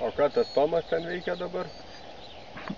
O ką tas Tomas ten veikia dabar?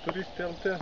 Turistai LT?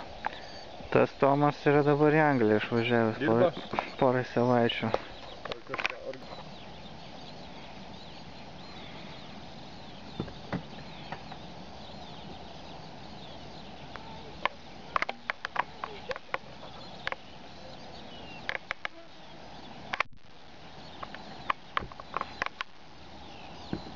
Tas Tomas yra dabar į Angliją išvažiavęs porą savaičių.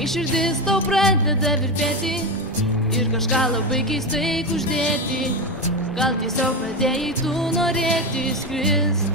Kai širdis tau pradeda virpėti ir kažką labai keistai uždėti, gal tiesiog pradėjai tu norėti skrist.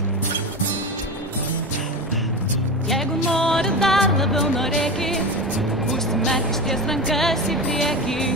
Jeigu nori dar labiau norėkit, užsimerk išties rankas į priekį,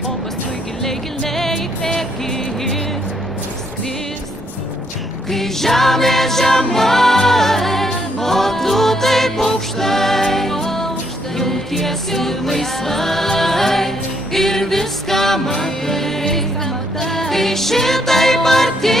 o paskui giliai giliai įkvėpkit, skrist. Kai žemė žemai, laisvai ir viską matai. Kai šitai arti,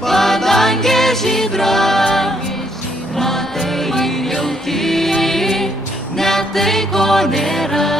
padangė žydra, matai ir jauti, net tai ko nėra.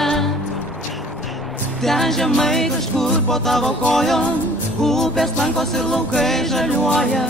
Ten žemai kažkur po tavo kojom, upės lankos ir laukai žaliuoja.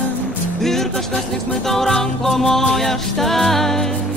Ir kažkas linksmai tau ranko moja štai.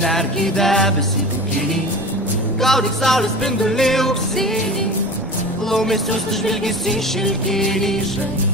Pasinerk į debesį bukinį, gaudyk saulės spindulį auksinį, laumės jūs žvilgis į šilkinį žais.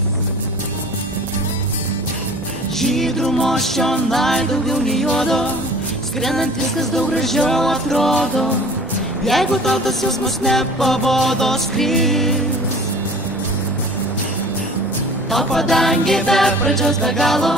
Žydrumo šionai daugiau nei juodo, skrendant viskas daug gražiau atrodo. Jeigu tau tas jausmas nepabodo skris, to padangė be pradžios be galo,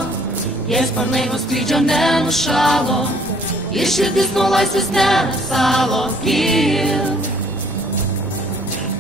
jie sparnai nuo skrydžio nenušalo, ir širdis nuo laisvės nesalo kil.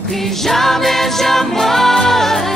Kai žemė žemai,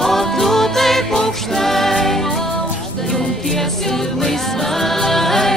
o tu taip aukštai, jautiesi laisvai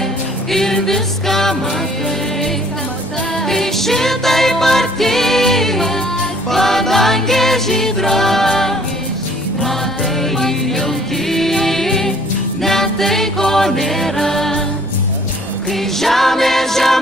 ir viską matai. Kai šitai arti, padangė žydra,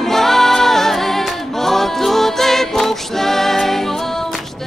žemai, o tu taip aukštai,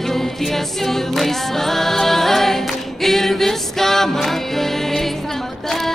jautiesi laisvai ir viską matai.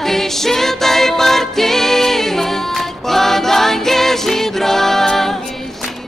Kai šitai arti, padangė žydra,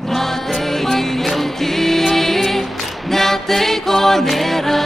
matai ir jauti, net tai ko nėra.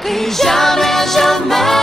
Kai žemė žemai,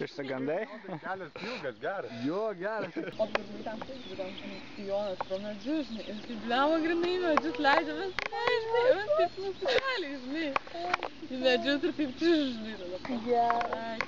Išsigandai? Kelias ilgas, geras. Jo, geras. O pirmai ten kaip būdavo, Jonas pro medžius, žinai, ir kaip bliavo grinai medžius leidžiamės, nežinai, ir taip nusikeliai, žinai, į medžius ir taip čiž, žinai, tada. Gerai.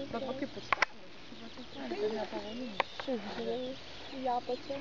Bet va kaip sakoma, tai nepavojinga. Šiaip, žinai, ją pačią.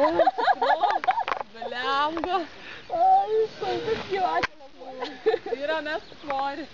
O, blemba. Ai, sunkus gyvatė buvo. Yra mes svorį.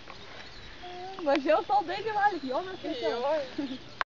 Mažiau saldainių valgyt, Jonas tai čia. Jo.